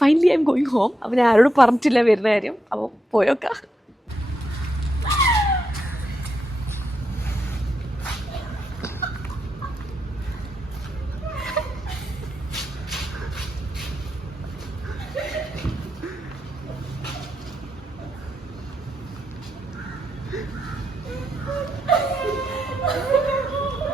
Finally I am going home അവൻ ആരോടും പറഞ്ഞിട്ടില്ല വരുന്ന കാര്യം. അപ്പോൾ പോയോക്ക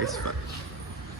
Guys, fun.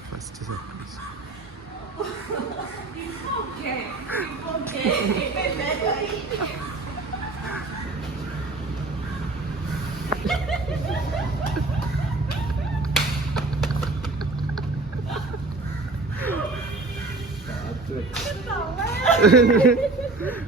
First surprise.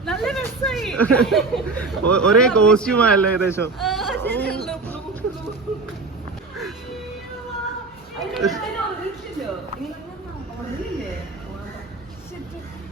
നല്ല രസമായി ഒ-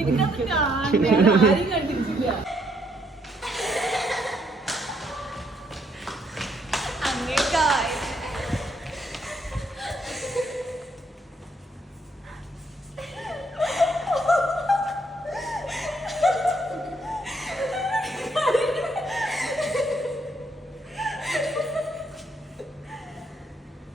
ഒരേ ആരും ഏകദേശം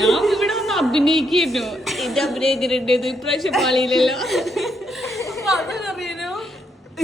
ഞാൻ ഇവിടെ ഒന്ന് അഭിനയിക്കുന്നു എന്റെ അഭിനയിക്കുന്നുണ്ട്. ഇപ്രാവശ്യം പാളിയില്ലല്ലോ.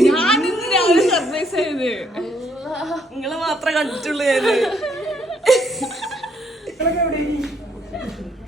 ഞാൻ ഇന്ന് രാവിലെ സർപ്രൈസ് ആയത്. നിങ്ങളെ മാത്രമേ കണ്ടിട്ടുള്ളൂ ഞാൻ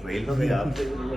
ട്രെയിനിലൊക്കെ യാത്ര ചെയ്തിട്ടുള്ള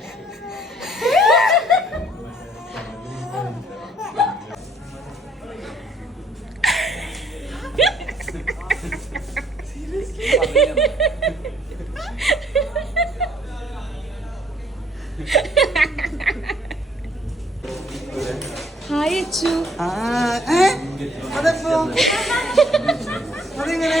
അതെങ്ങനെ?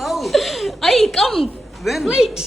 ഹൗ? I come. വെയിറ്റ്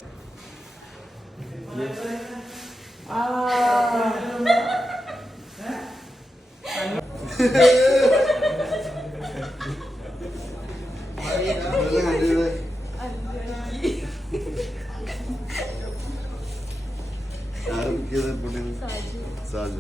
സാജ.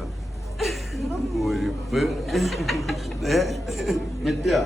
ഒരിപ്പ്. മെറ്റാ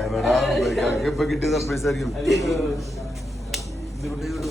എവിടാ ബൈക്കാർക്ക് ഇപ്പൊ കിട്ടിയ സർപ്രൈസ് ആയിരിക്കും. ഇടൂ.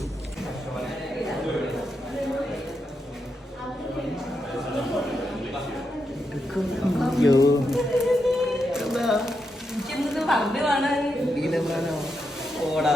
ഓടാ.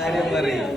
കാര്യം പറയും.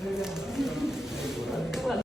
Thank you.